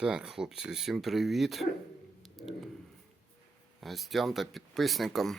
Так, хлопці, всім привіт. Гостям та підписникам.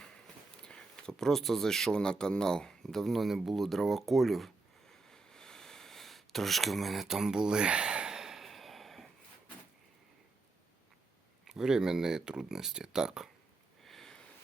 Хто просто зайшов на канал. Давно не було дровоколів. Трошки в мене там були временні трудності. Так.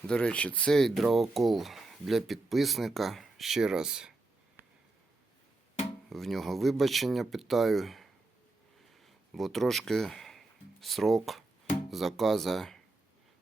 До речі, цей дровокол для підписника. Ще раз в нього вибачення питаю бо трошки срок заказа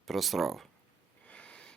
просрав.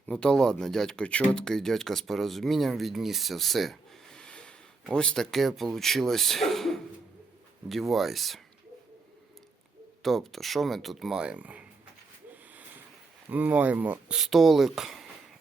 Ну та ладно, дядько чіткий, дядько з порозумінням віднісся, все. Ось таке вийшло девайс. Тобто, що ми тут маємо? Ми маємо столик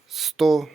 100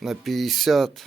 на 50,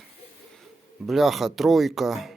бляха тройка,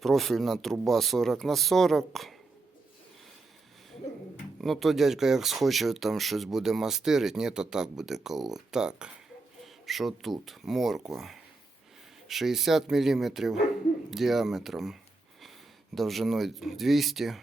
профільна труба 40 на 40. Ну, то дядько, як схоче, там щось буде мастерить, ні, то так буде колоть. Так, що тут? Морква. 60 мм діаметром, довжиною 200,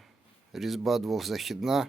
різьба двохзахідна,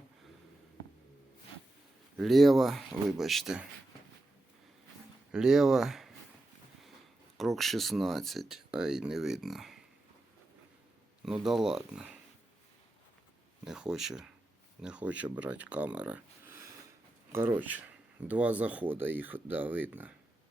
лева, вибачте, лева, крок 16, ай, не видно. Ну да ладно. Не хоче, не хоче брати камера. Коротше, два заходи, їх да, видно.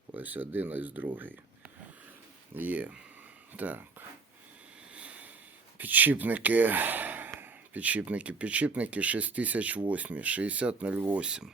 Ось один, ось другий. Є. Так. Підшипники. Підшипники, підшипники 6008, 6008.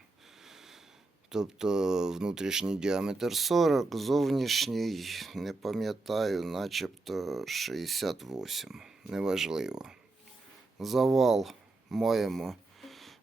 Тобто внутрішній діаметр 40, зовнішній, не пам'ятаю, начебто 68. Неважливо. Завал маємо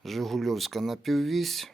Жигульовська напіввісь.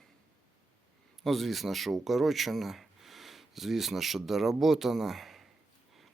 Ну, звісно, що укорочена. Звісно, що доработана.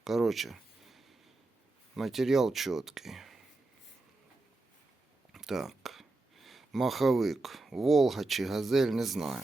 Коротше, матеріал чіткий. Так. Маховик. Волга чи газель, не знаю.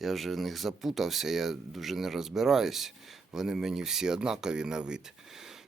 Я вже в них запутався, я дуже не розбираюсь. Вони мені всі однакові на вид.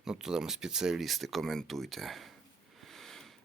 Ну, то там спеціалісти коментуйте.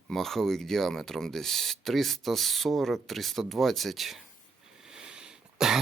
Маховик діаметром десь 340-320.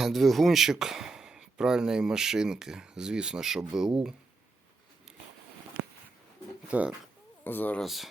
Двигунчик пральної машинки. Звісно, що БУ. Так, зараз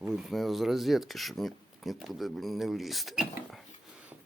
вимкну його з розетки, щоб нікуди не влізти.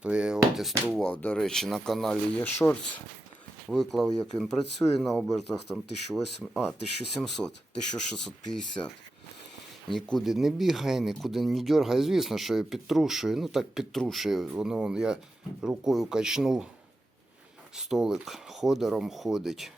То я його тестував. До речі, на каналі є шортс. Виклав, як він працює на обертах там 1800, а, 1700, 1650. Нікуди не бігає, нікуди не дергає. Звісно, що я підтрушую. Ну так підтрушую. Воно вон, я рукою качнув, столик ходором ходить.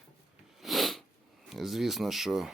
Звісно, що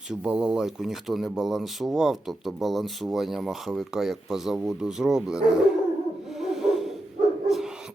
цю балалайку ніхто не балансував, тобто балансування маховика як по заводу зроблене.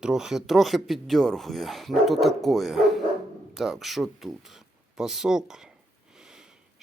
Трохи, трохи піддергує. Ну то такое. Так, що тут? Пасок.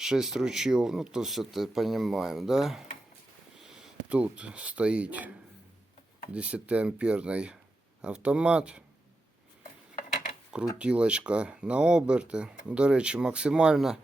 6 ручьев. Ну, то все это понимаем, да? Тут стоїть 10-амперний автомат. Крутілочка на оберти. До речі, максимально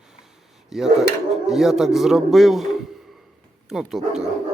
я так, я так зробив. Ну, тобто,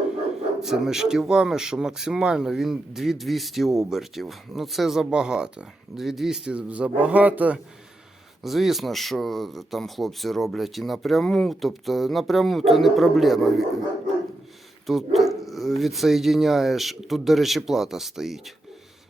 цими шківами, що максимально він 2200 обертів. Ну, це забагато. 2200 забагато. Звісно, що там хлопці роблять і напряму. Тобто напряму то не проблема. Тут е, відсоєдняєш, тут, до речі, плата стоїть.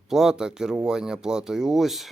Плата, керування платою ось.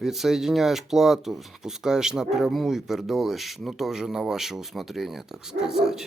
Відсоєдняєш плату, пускаєш напряму і пердолиш. Ну, то вже на ваше усмотрення, так сказати.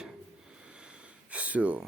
Все.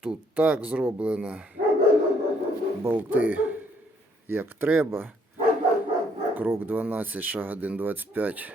Тут так зроблено. Болти як треба. Крок 12, шаг 1, 25.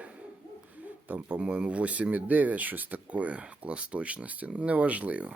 Там, по-моєму, 8,9, щось таке, клас точності. Неважливо.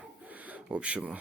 В общем,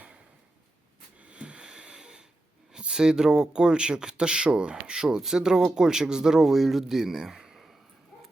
цей дровокольчик, та що? Що? Це дровокольчик здорової людини.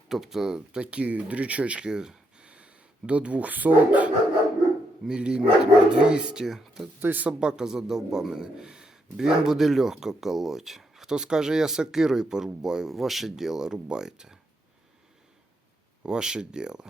Тобто такі дрючочки до 200 міліметрів, 200. Та той собака задовба мене. Він буде легко колоть. Хто скаже, я сокирою порубаю, ваше діло, рубайте. Ваше діло.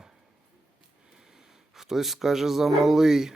Хтось скаже замалий,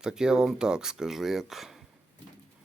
Так я вам так скажу, як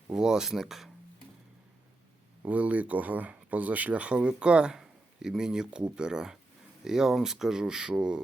власник великого позашляховика і міні-купера. Я вам скажу, що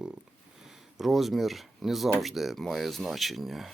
розмір не завжди має значення.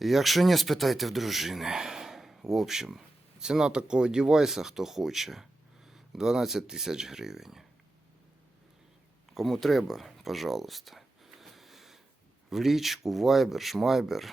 Якщо ні, спитайте в дружини. В общем, ціна такого девайса, хто хоче, 12 тисяч гривень. Кому треба, пожалуйста. В лічку, вайбер, шмайбер.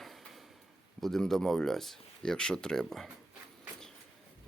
Будемо домовлятися, якщо треба.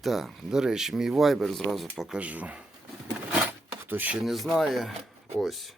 Так, до речі, мій вайбер зразу покажу. Хто ще не знає, ось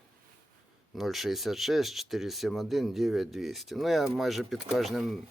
066 471 9200. Ну, я майже під кожним,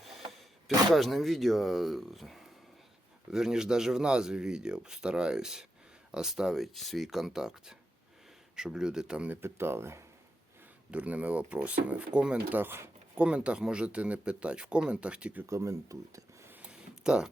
під кожним відео, верніше, навіть в назві відео стараюсь оставити свій контакт, щоб люди там не питали дурними вопросами. В коментах, в коментах можете не питати, в коментах тільки коментуйте. Так.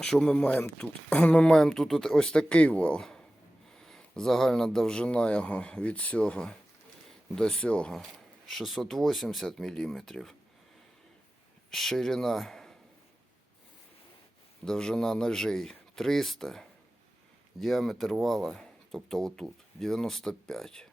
Що ми маємо тут? Ми маємо тут ось такий вал. Загальна довжина його від цього до цього 680 мм. Ширина довжина ножей 300, діаметр вала, тобто отут 95.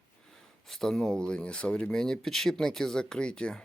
Встановлені современні підшипники закриті.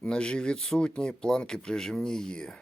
Ножі відсутні, планки прижимні є.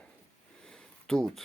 Тут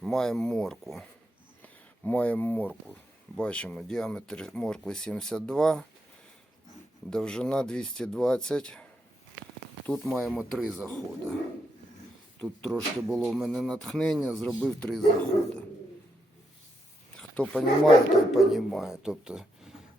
маємо морку. Маємо морку. Бачимо, діаметр моркви 72, довжина 220. Тут маємо три заходи. Тут трошки було в мене натхнення, зробив три заходи. Хто розуміє, той розуміє. Тобто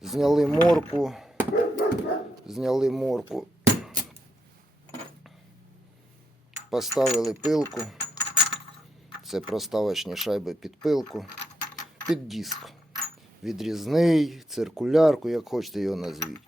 зняли морку, зняли морку, поставили пилку. Це проставочні шайби під пилку, під диск. Відрізний, циркулярку, як хочете його назвіть.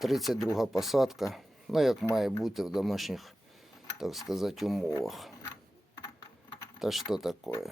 32 посадка. Ну, як має бути в домашніх, так сказати, умовах. Та що таке?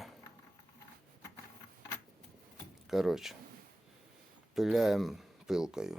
Коротше, пиляємо пилкою.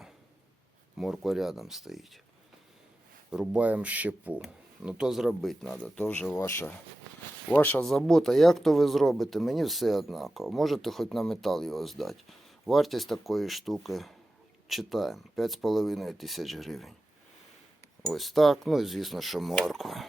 Морква рядом стоїть. Рубаємо щепу. Ну то зробити треба, то вже ваша Ваша забота, як то ви зробите, мені все однаково. Можете хоч на метал його здати. Вартість такої штуки читаємо 5,5 тисяч гривень. Ось так. Ну і звісно, що морква.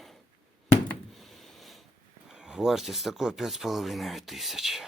Вартість такого 5,5 тисяч.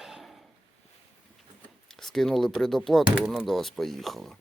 Скинули предоплату, вона до вас поїхала.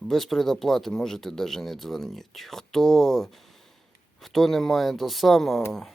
Без предоплати можете навіть не дзвонити. Хто, хто не має до самого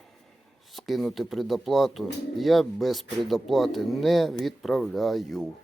скинути предоплату. Я без предоплати не відправляю.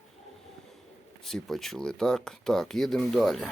Всі почули, так? Так, їдемо далі.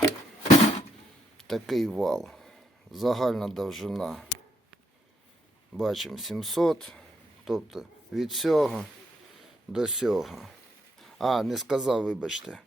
Такий вал. Загальна довжина. Бачимо 700. Тобто від цього до цього. А, не сказав, вибачте.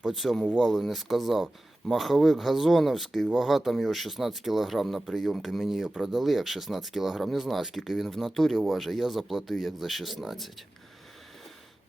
По цьому валу не сказав. Маховик газоновський, вага там його 16 кг на прийомки. Мені його продали як 16 кг. Не знаю, скільки він в натурі важить. Я заплатив як за 16.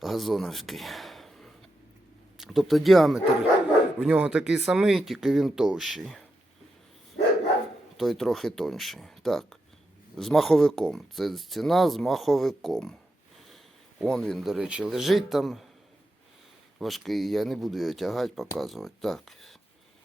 Газоновський. Тобто діаметр в нього такий самий, тільки він товщий. Той трохи тонший. Так. З маховиком. Це ціна з маховиком. Вон він, до речі, лежить там. Важкий. Я не буду його тягати, показувати. Так.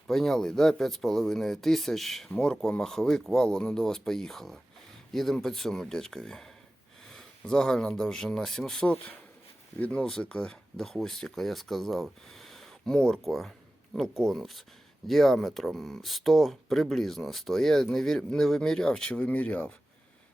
Поняли, да? 5,5 тисяч, морква, маховик, вал, воно до вас поїхало. Їдемо по цьому дядькові. Загальна довжина 700 від носика до хвостика, я сказав. Морква, ну конус, діаметром 100, приблизно 100. Я не, виміряв чи виміряв?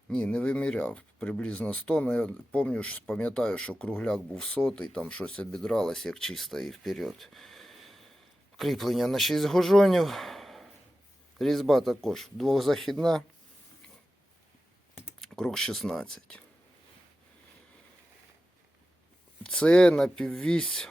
Ні, не виміряв. Приблизно 100, але я пам'ятаю, що- пам'ятаю, що кругляк був сотий, там щось обідралось, як чисто і вперед. Кріплення на 6 гожонів. Різьба також двохзахідна. Круг 16. Це напіввісь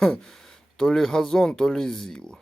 то лі газон, то лі зіл.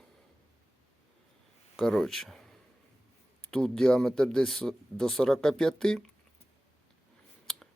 Коротше, тут діаметр десь до 45.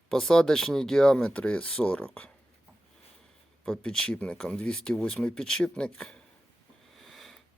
Посадочні діаметри 40 по підшипникам. 208 підшипник.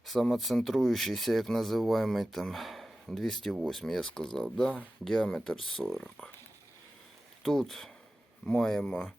самоцентруючийся, як називаємо там 208, я сказав, да? діаметр 40. Тут маємо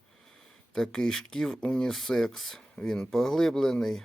такий шків унісекс, він поглиблений.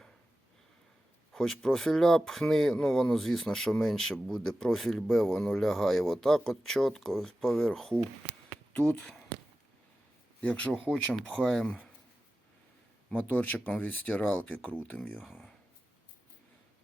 Хоч профіль А пхни, ну воно, звісно, що менше буде. Профіль Б, воно лягає отак от чітко поверху. Тут, якщо хочемо, пхаємо моторчиком від стиралки, крутимо його.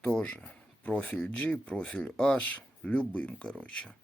Тоже профіль G, профіль H, любим, коротше.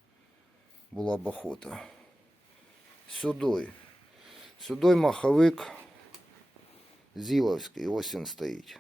Була б охота. Сюди. Сюди маховик Зіловський, ось він стоїть.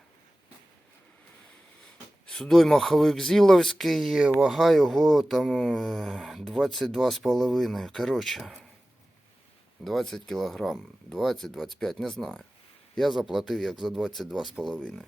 Сюди маховик Зіловський, вага його там е, 22,5. Коротше, 20 кілограм, 20-25, не знаю. Я заплатив як за 22,5.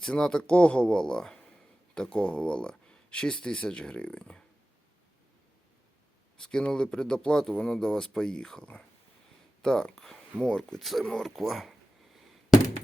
Ціна такого вала, такого вала 6 тисяч гривень. Скинули предоплату, воно до вас поїхало. Так, моркви, це морква.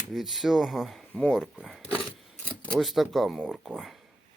Від цього моркви. Ось така морква.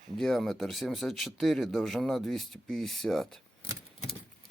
Діаметр 74, довжина 250.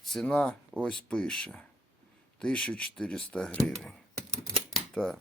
Ціна ось пише. 1400 гривень. Так.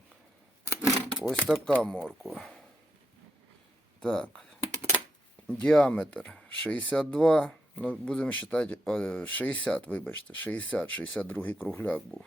Ось така морква. Так. Діаметр 62. Ну, будемо е, 60, вибачте, 60, 62 кругляк був.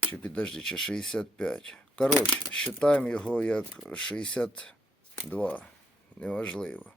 Чи підожди, чи 65. Коротше, вважаємо його як 62. Неважливо.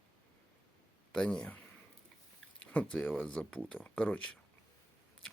Та ні. Це я вас запутав. Коротше,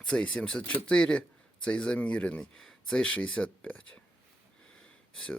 цей 74, цей замірений, цей 65. Все.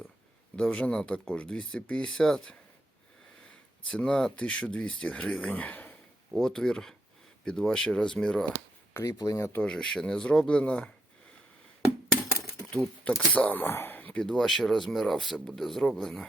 Довжина також 250. Ціна 1200 гривень. Отвір під ваші розміри. Кріплення теж ще не зроблено. Тут так само під ваші розміри все буде зроблено.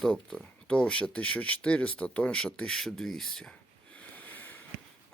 Тобто товще 1400, тоньше 1200.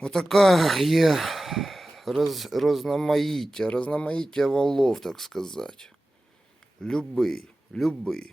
Отака є роз, розномаїття, розномаїття валов, так сказати. Любий, любий.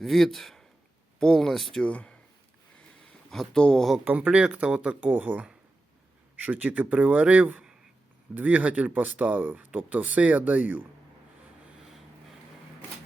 Від повністю готового комплекту отакого, що тільки приварив, двигатель поставив. Тобто все я даю.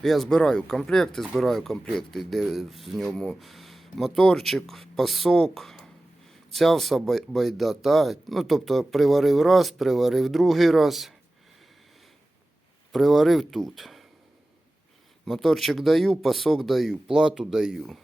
Я збираю комплекти, збираю комплекти, де в ньому моторчик, пасок, ця вся бай- байда. Та. Ну, тобто приварив раз, приварив другий раз, приварив тут. Моторчик даю, пасок даю, плату даю.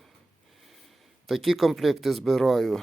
Такі комплекти збираю.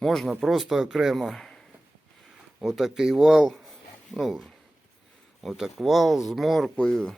Можна просто окремо отакий вал. Ну, отак вал з моркою.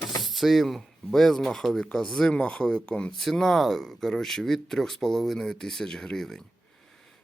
З цим, без маховика, з маховиком. Ціна, коротше, від 3,5 тисяч гривень.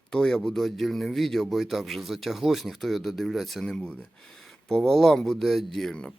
То я буду віддільним відео, бо і так вже затяглось, ніхто його додивлятися не буде. По валам буде віддільно.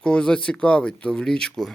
Кого зацікавить, то в лічку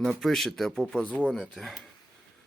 напишете або позвоните.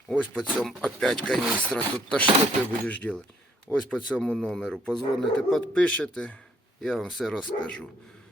Ось по цьому опять каністра. Тут та що ти будеш робити? Ось по цьому номеру. Позвоните, підпишете, я вам все розкажу.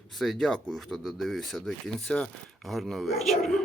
Все, дякую, хто додивився до кінця. Гарного вечора.